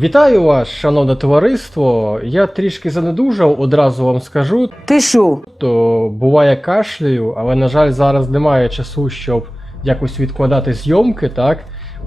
Вітаю вас, шановне товариство. Я трішки занедужав, одразу вам скажу. Ти шо? То буває кашляю, але на жаль, зараз немає часу, щоб якось відкладати зйомки, так?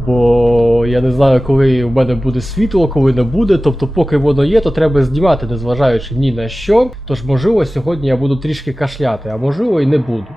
Бо я не знаю, коли в мене буде світло, коли не буде. Тобто, поки воно є, то треба знімати, незважаючи ні на що. Тож, можливо, сьогодні я буду трішки кашляти, а можливо і не буду.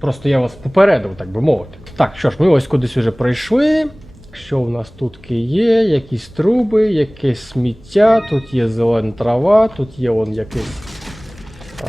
Просто я вас попередив, так би мовити. Так, що ж, ми ось кудись уже пройшли. Що в нас тут є? Якісь труби, якесь сміття, тут є зелена трава, тут є вон якийсь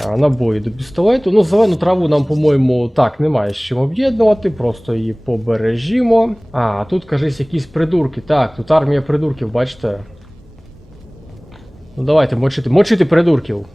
а, набої до пістолету. Ну, зелену траву нам, по-моєму, так, немає з чим об'єднувати, просто її побережімо. А, тут, кажись, якісь придурки. Так, тут армія придурків, бачите? Ну давайте, мочити, мочити придурків.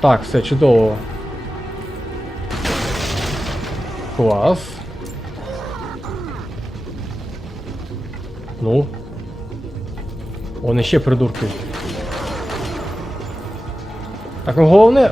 Так, все чудово. Клас. Ну. Вони ще придурки. Так, ну головне.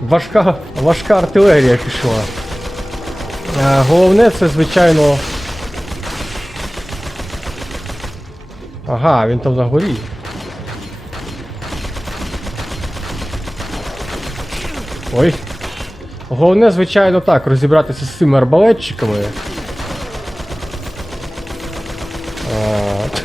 Важка, важка артилерія пішла. Е, головне це, звичайно. Ага, він там на горі. Ой. Головне, звичайно, так, розібратися з цими арбалетчиками.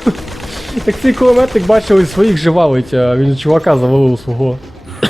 Так цей кулеметник бачили своїх же валить, а він чувака завалив свого.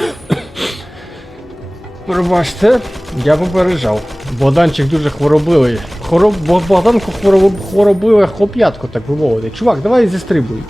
Пробачте, я попереджав. Богданчик дуже хворобливий. Хороб... Богданку хвороб... хворобливе хлоп'ятко, так би мовити. Чувак, давай зістрибуй.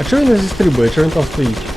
А чого він не зістрибує? Чого він там стоїть?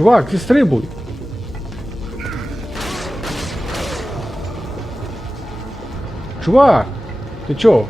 Чувак, зістрибуй. Чувак! Ти чо?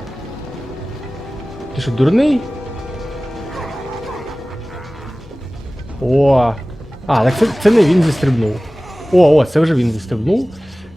Ти що, дурний? О! А, так це, це не він зістрибнув. О, о, це вже він зістрибнув.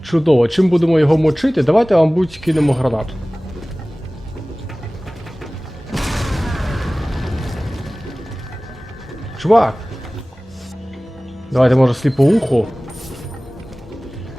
Чудово. Чим будемо його мочити? Давайте, мабуть, кинемо гранату. Чувак! Давайте, може, сліповуху.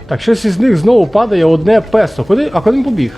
Так, щось із них знову падає одне песо. Куди? А куди він побіг?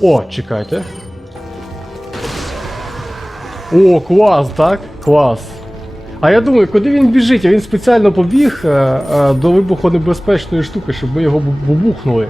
О, чекайте. О, клас, так? Клас. А я думаю, куди він біжить? А він спеціально побіг е, е, до вибухонебезпечної штуки, щоб ми його бу- бубухнули.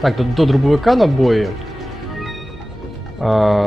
Так, до, до дробовика набої.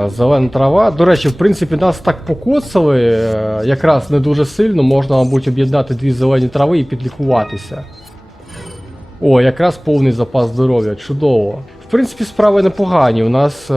Зелена трава. До речі, в принципі, нас так покоцали, е, якраз не дуже сильно, можна, мабуть, об'єднати дві зелені трави і підлікуватися. О, якраз повний запас здоров'я, чудово. В принципі, справи непогані. У нас е,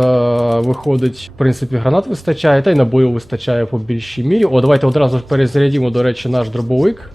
виходить, в принципі, гранат вистачає, та й набою вистачає по більшій мірі. О, давайте одразу перезарядімо, до речі, наш дробовик.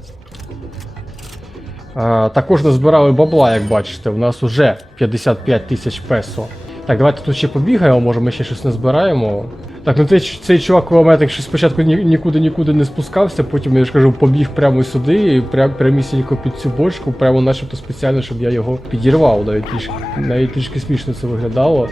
Е, також назбирали бабла, як бачите, у нас уже 55 тисяч песо. Так, давайте тут ще побігаємо, може ми ще щось не збираємо. Так, ну цей, цей чувак кулеметник що спочатку ні, нікуди нікуди не спускався, потім я ж кажу, побіг прямо сюди, і прям прямісінько під цю бочку, прямо начебто спеціально, щоб я його підірвав. Навіть трішки, навіть трішки смішно це виглядало.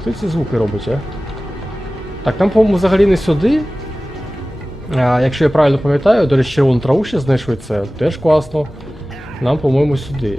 Хто ці звуки робить, а? Так, там, по-моєму, взагалі не сюди. А, якщо я правильно пам'ятаю, до речі, червону траву ще знайшли, це теж класно. Нам, по-моєму, сюди.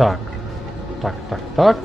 Так. Так, так, так.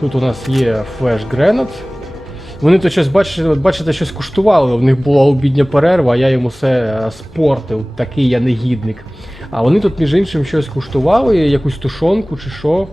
Тут у нас є флеш гренат. Вони то щось, бачите, бачите, щось куштували, в них була обідня перерва, а я йому все е, спортив, такий я негідник. А вони тут, між іншим, щось куштували, якусь тушонку чи що.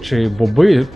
Чи боби.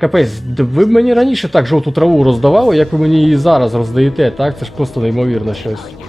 Капець, ви мені раніше так жовту траву роздавали, як ви мені її зараз роздаєте, так? Це ж просто неймовірно щось.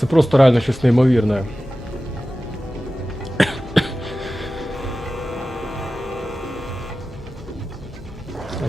Це просто реально щось неймовірне.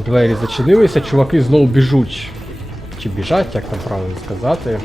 Двері зачинилися, чуваки знову біжуть. Чи біжать, як там правильно сказати.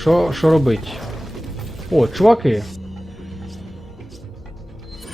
Що, що робить? О, чуваки.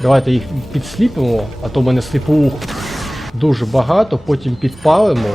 Давайте їх підсліпимо, а то в мене сліпух дуже багато, потім підпалимо.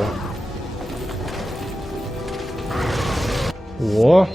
О.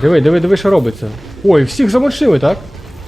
Диви, диви, диви, що робиться. Ой, всіх замочили, так?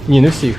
Ні, не всіх.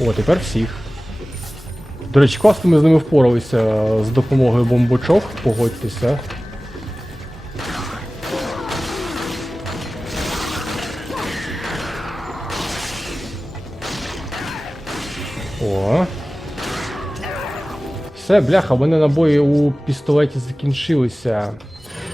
О, тепер всіх. До речі, класно ми з ними впоралися з допомогою бомбочок, погодьтеся. Все, бляха, в мене набої у пістолеті закінчилися.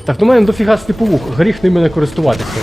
Так, ну в мене дофіга степовух, гріх ними не користуватися.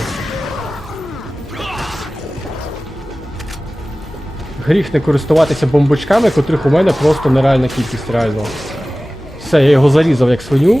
Гріх не користуватися бомбочками, котрих у мене просто нереальна кількість, реально. Все, я його зарізав як свиню.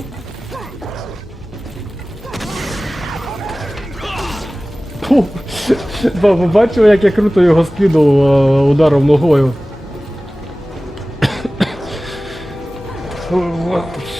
Бачив, як я круто його скинув е, ударом ногою.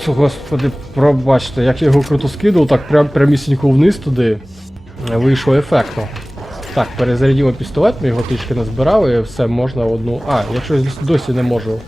Господи, пробачте, як я його круто скидав, так прям прямісінько вниз туди. е, Вийшло ефектно. Так, перезарядімо пістолет, ми його трішки назбирали, і все, можна одну. А, якщо досі не можу.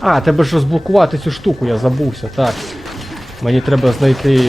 А, треба ж розблокувати цю штуку, я забувся, так. Мені треба знайти.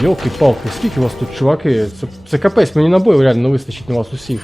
Е, Йолки-палки, скільки вас тут, чуваки? Це, це капець, мені набоїв реально не вистачить на вас усіх.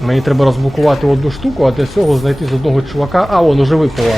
Мені треба розблокувати одну штуку, а для цього знайти з одного чувака. А, вон уже випала.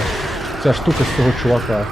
Ця штука з цього чувака.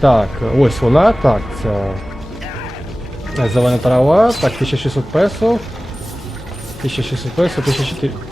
Так, ось вона, так, це. Зелена трава, так, 1600 песо. 1600 песо, 1400.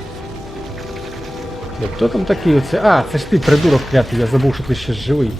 Бля, Хто там такий оце? А, це ж ти, придурок клятий, я забув, що ти ще живий.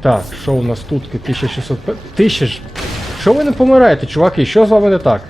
Так, що у нас тут? 1600 п... Тисяч. Що ви не помираєте, чуваки? Що з вами не так?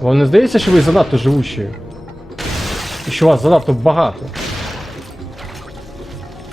Вам не здається, що ви занадто живучі? І що вас занадто багато?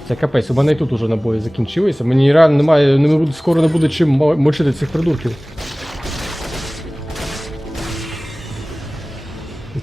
Це капець, у мене і тут уже набої закінчилися. Мені реально немає, не буде, скоро не буде чим мочити цих придурків.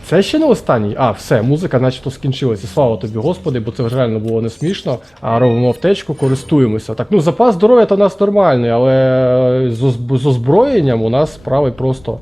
Це ще не останній. А, все, музика начебто скінчилася. Слава тобі, Господи, бо це вже реально було не смішно. А робимо аптечку, користуємося. Так, ну запас здоров'я то у нас нормальний, але з, з озброєнням у нас справи просто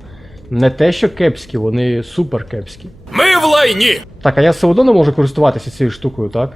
не те, що кепські, вони супер кепські. Ми в лайні! Так, а я все одно не можу користуватися цією штукою, так?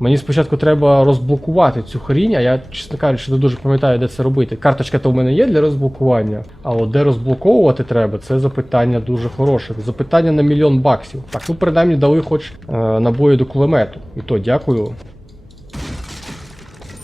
Мені спочатку треба розблокувати цю хрінь, а я, чесно кажучи, не дуже пам'ятаю, де це робити. Карточка то в мене є для розблокування, а от де розблоковувати треба, це запитання дуже хороше. Запитання на мільйон баксів. Так, ну принаймні дали хоч е, набої до кулемету. І то дякую.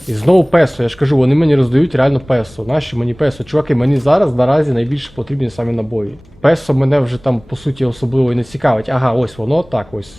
І знову песо, я ж кажу, вони мені роздають реально песо. Нащо мені песо? Чуваки, мені зараз наразі найбільше потрібні самі набої. Песо мене вже там по суті особливо і не цікавить. Ага, ось воно, так ось.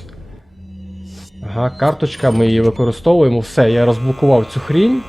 Ага, карточка, ми її використовуємо. Все, я розблокував цю хрінь.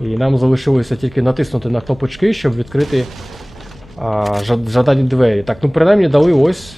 І нам залишилося тільки натиснути на кнопочки, щоб відкрити а, жадані двері. Так, ну принаймні дали ось.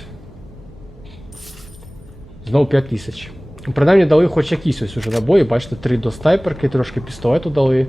Знову 5000. Ну, Принаймні дали хоч якісь ось уже набої, бачите, 3 до снайперки, трошки пістолету дали.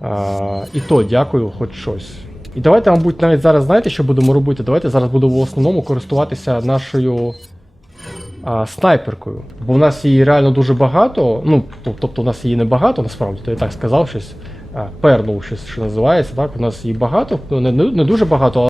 А, і то дякую, хоч щось. І давайте, мабуть, навіть зараз знаєте, що будемо робити? Давайте зараз будемо в основному користуватися нашою а, снайперкою. Бо в нас її реально дуже багато. Ну, тобто у нас її не багато, насправді, то я так сказав щось. А, пернув щось, що називається, так? У нас її багато, ну не, не, не дуже багато,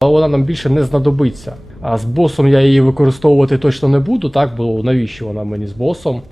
але вона нам більше не знадобиться. А з босом я її використовувати точно не буду, так? Бо навіщо вона мені з босом?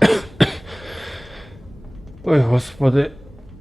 Ой, господи.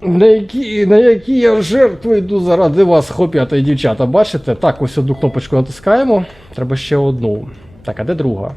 На які, на які я жертви йду заради вас, хлоп'ята і дівчата, бачите? Так, ось одну кнопочку натискаємо. Треба ще одну. Так, а де друга?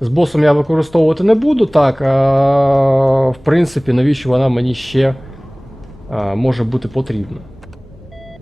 З босом я використовувати не буду, так. А, в принципі, навіщо вона мені ще а, може бути потрібна?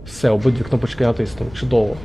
Все, обидві кнопочки натиснули. Чудово.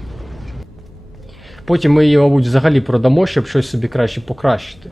Потім ми її, мабуть, взагалі продамо, щоб щось собі краще покращити.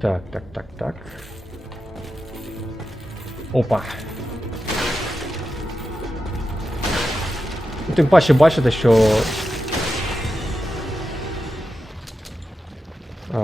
Так, так, так, так. Опа. Ну, Тим паче бачите, що.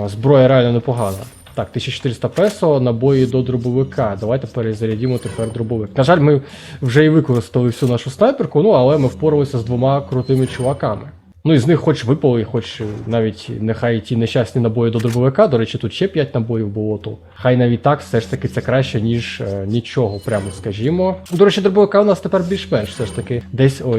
Зброя реально непогана. Так, 1400 песо, набої до дробовика. Давайте перезарядімо тепер дробовик. На жаль, ми вже і використали всю нашу снайперку, ну але ми впоралися з двома крутими чуваками. Ну і з них хоч випали, хоч навіть нехай ті нещасні набої до дробовика. До речі, тут ще 5 набоїв було, то хай навіть так, все ж таки це краще, ніж е, нічого, прямо скажімо. До речі, дробовика у нас тепер більш-менш все ж таки. Десь о,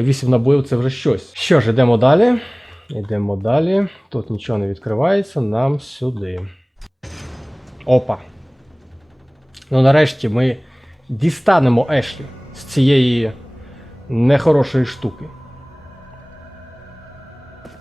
8 набоїв це вже щось. Що ж, ідемо далі. Йдемо далі. Тут нічого не відкривається, нам сюди. Опа. Ну нарешті ми дістанемо Ешлі з цієї нехорошої штуки.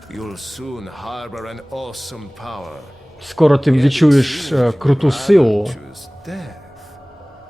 You'll soon harbor an awesome power. Скоро ти відчуєш е, круту силу. Choose death.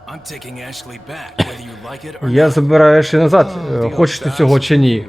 I'm taking Ashley back, whether you like it or Я забираю Ешлі назад, е, хочеш ти цього чи ні.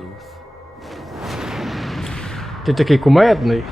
Ти такий кумедний.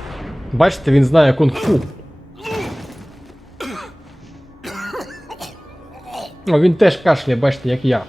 Бачите, він знає кунг-фу. О, він теж кашляє, бачите, як я.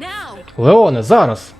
Now! Леоне, зараз.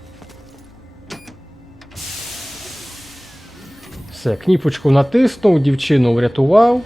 Все, кніпочку натиснув, дівчину врятував.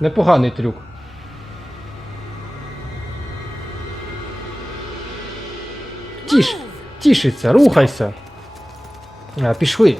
Непоганий трюк. Тіш, тішиться, рухайся. А, пішли.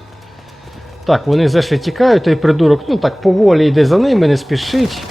Так, вони зайшли тікають, той придурок, ну так, поволі йде за ними, не спішить.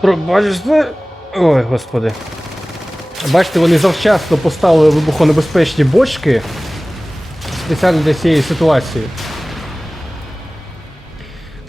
Пробачте. Ой, господи. Бачите, вони завчасно поставили вибухонебезпечні бочки спеціально для цієї ситуації.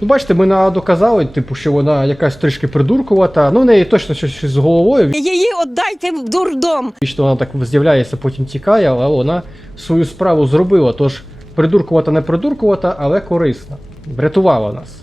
Ну, бачите, ми на доказали, типу, що вона якась трішки придуркувата. Ну, в неї точно щось, щось з головою. Її віддайте в дурдом. Вічно вона так з'являється, потім тікає, але вона свою справу зробила. Тож придуркувата не придуркувата, але корисна. Врятувала нас.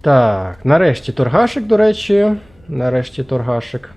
Так, нарешті торгашик, до речі. Нарешті торгашик.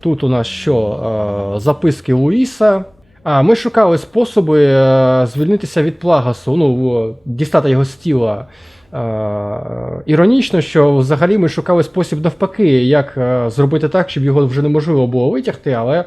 Тут у нас що? Записки Луїса. А, ми шукали способи е, звільнитися від плагасу, ну, дістати його з тіла. Е, іронічно, що взагалі ми шукали спосіб навпаки, як е, зробити так, щоб його вже неможливо було витягти, але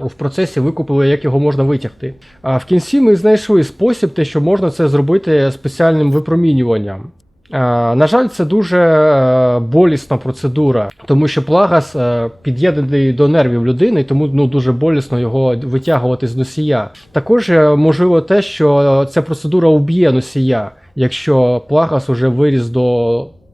в процесі викупили, як його можна витягти. А в кінці ми знайшли спосіб, те, що можна це зробити спеціальним випромінюванням. Е, На жаль, це дуже е, болісна процедура, тому що плагас е, під'єднаний до нервів людини, тому ну, дуже болісно його витягувати з носія. Також можливо те, що ця процедура уб'є носія, якщо плагас уже виріс до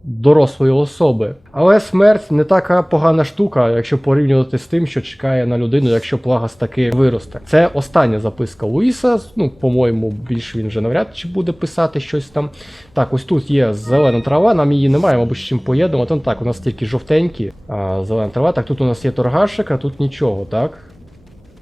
дорослої особи. Але смерть не така погана штука, якщо порівнювати з тим, що чекає на людину, якщо плагас таки виросте. Це остання записка Луїса. Ну, по-моєму, більш він вже навряд чи буде писати щось там. Так, ось тут є зелена трава, нам її немає, мабуть, з чим поєднувати. Ну так, у нас тільки жовтенькі, а, зелена трава. Так, тут у нас є торгашик, а тут нічого, так?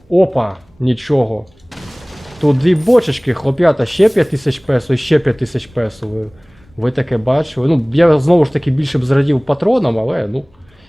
Опа, нічого. Тут дві бочечки, хлоп'ята, ще 5 тисяч песо і ще 5 тисяч песо. Ви, таке бачили. Ну, я знову ж таки більше б зрадів патронам, але ну.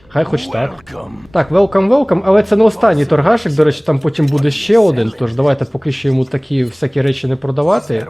Хай хоч так. Welcome. Так, welcome, welcome, але це не останній торгашик, до речі, там потім буде ще один, тож давайте поки що йому такі всякі речі не продавати.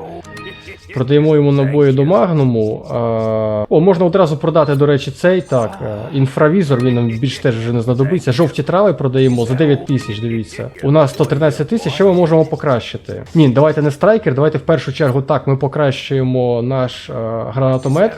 Продаємо йому набої до магнуму. А, О, можна одразу продати, до речі, цей. Так, е, інфравізор, він нам більш теж вже не знадобиться. Жовті трави продаємо за 9 тисяч, дивіться. У нас 113 тисяч, що ми можемо покращити? Ні, давайте не страйкер, давайте в першу чергу так, ми покращуємо наш а, гранатомет.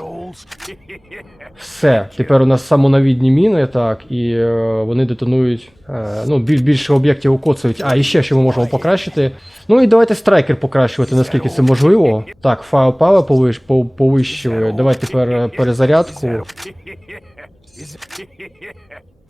Все, тепер у нас самонавідні міни, так, і е, вони детонують. Е, ну, біль, більше об'єктів укоцують. А, і ще що ми можемо покращити. Ну і давайте страйкер покращувати, наскільки це можливо. Так, файл повиш, по- повищили. Давайте тепер е, перезарядку.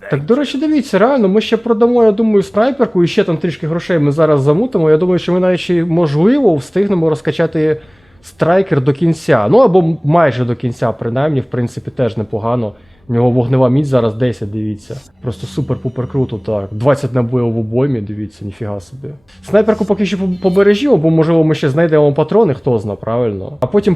Так, до речі, дивіться, реально, ми ще продамо, я думаю, снайперку і ще там трішки грошей ми зараз замутимо. Я думаю, що ми навіть можливо встигнемо розкачати страйкер до кінця. Ну або майже до кінця, принаймні, в принципі, теж непогано. У нього вогнева міць зараз 10, дивіться. Просто супер-пупер круто, так. 20 набоїв в обоймі, дивіться, ніфіга собі. Снайперку поки що побережімо, бо можливо ми ще знайдемо патрони, хто зна, правильно. А потім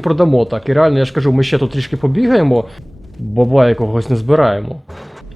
продамо так. І реально, я ж кажу, ми ще тут трішки побігаємо, баба якогось не збираємо.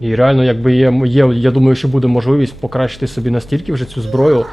І реально, якби є, є, я думаю, що буде можливість покращити собі настільки вже цю зброю.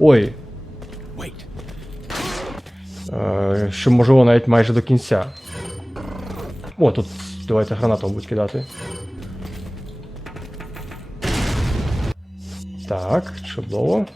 Ой, що можливо навіть майже до кінця. О, тут давайте гранату, мабуть, кидати. Так, чудово.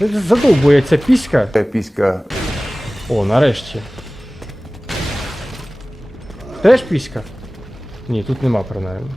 Задовбує ця піська. Та піська О, нарешті. Теж піська? Ні, тут нема принаймні.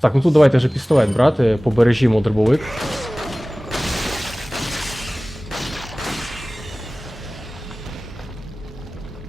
Так, ну тут давайте вже пістолет брати, побережімо дробовик.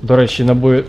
До речі, набої.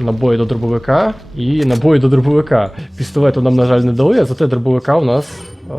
Набої до дробовика і набої до дробовика. Пістолету нам, на жаль, не дали, а зате дробовика у нас е,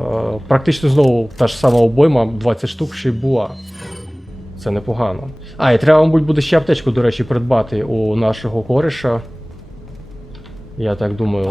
практично знову та ж сама обойма, 20 штук ще й була. Це непогано. А, і треба, мабуть, буде ще аптечку, до речі, придбати у нашого кореша. Я так думаю.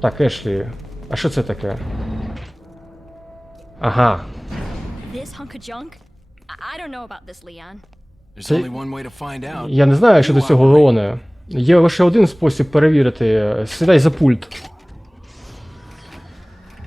Так, Ешлі. А що це таке? Ага. Out. Я не знаю щодо цього Леоне. Є лише один спосіб перевірити. Сідай за пульт.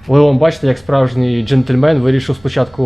Леон, бачите, як справжній джентльмен вирішив спочатку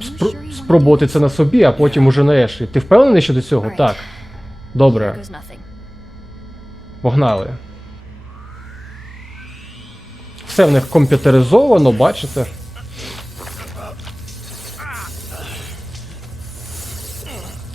спр- спробувати це на собі, а потім уже на Ешлі. Ти впевнений щодо цього? Так. Добре. Погнали. Все в них комп'ютеризовано, бачите?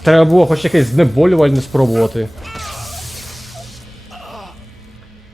Треба було хоч якесь знеболювальне спробувати.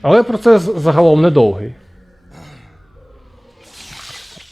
Але процес загалом недовгий.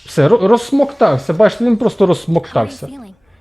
Все, розсмоктався, бачите, він просто розсмоктався.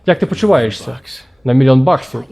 Як ти почуваєшся? На мільйон баксів.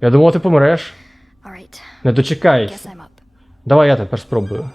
Я думав, ти помреш. Alright, Не дочекаєшся. Давай я тепер спробую.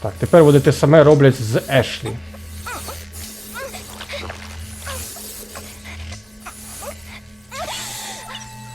Так, тепер вони те саме роблять з Ешлі.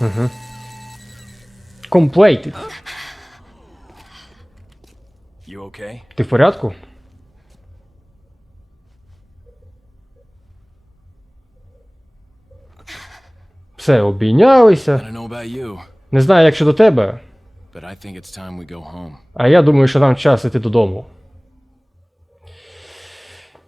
Угу. Completed. You okay? Ти в порядку? Все, обійнялися. Не знаю, як щодо тебе, а я думаю, що нам час іти додому.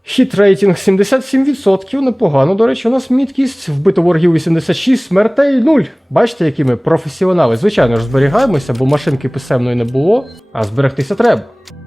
Хіт рейтинг 77%, непогано. До речі, у нас міткість, вбито ворогів 86, смертей 0. Бачите, які ми професіонали. Звичайно ж, зберігаємося, бо машинки писемної не було, а зберегтися треба.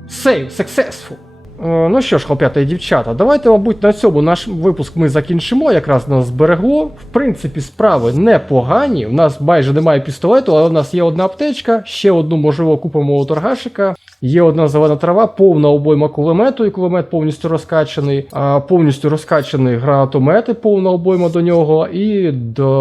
Save successful. Е, ну що ж, хлоп'ята і дівчата, давайте, мабуть, на цьому наш випуск ми закінчимо. Якраз нас зберегло. В принципі, справи непогані. У нас майже немає пістолету, але у нас є одна аптечка, ще одну, можливо, купимо у торгашика. Є одна зелена трава, повна обойма кулемету, і кулемет повністю розкачаний, а повністю розкачаний гранатомети, повна обойма до нього, і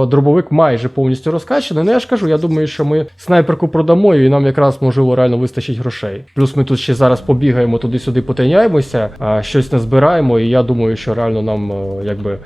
дробовик майже повністю розкачаний. Ну я ж кажу, я думаю, що ми снайперку продамо, і нам якраз можливо реально вистачить грошей. Плюс ми тут ще зараз побігаємо туди-сюди, потиняємося, а щось назбираємо, і я думаю, що реально нам е, якби.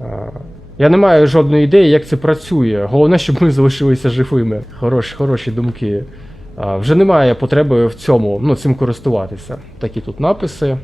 е, Я не маю жодної ідеї, як це працює. Головне, щоб ми залишилися живими. Хороші, хороші думки. Вже немає потреби в цьому, ну, цим користуватися. Такі тут написи.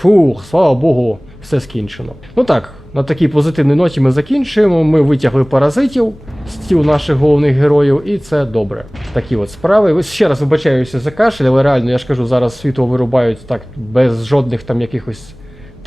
Фух, слава Богу, все скінчено. Ну так, на такій позитивній ноті ми закінчуємо. Ми витягли паразитів з тіл наших головних героїв, і це добре. Такі от справи. Ви- Ще раз вибачаюся за кашель, але реально, я ж кажу, зараз світло вирубають так без жодних там якихось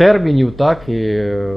термінів, так, і е,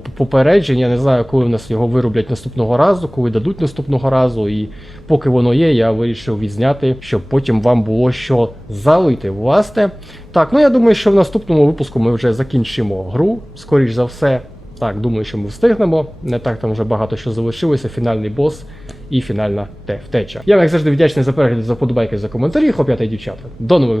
попереджень. Я не знаю, коли в нас його вироблять наступного разу, коли дадуть наступного разу. І поки воно є, я вирішив відзняти, щоб потім вам було що залити. Власне. Так, ну я думаю, що в наступному випуску ми вже закінчимо гру, скоріш за все. Так, думаю, що ми встигнемо. Не так там вже багато що залишилося. Фінальний бос і фінальна те- втеча. Я вам, як завжди вдячний за перегляд, за подобайки, за коментарі, хлоп'ята і дівчата. До нових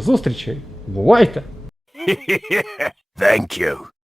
зустрічей. Бувайте! Thank you.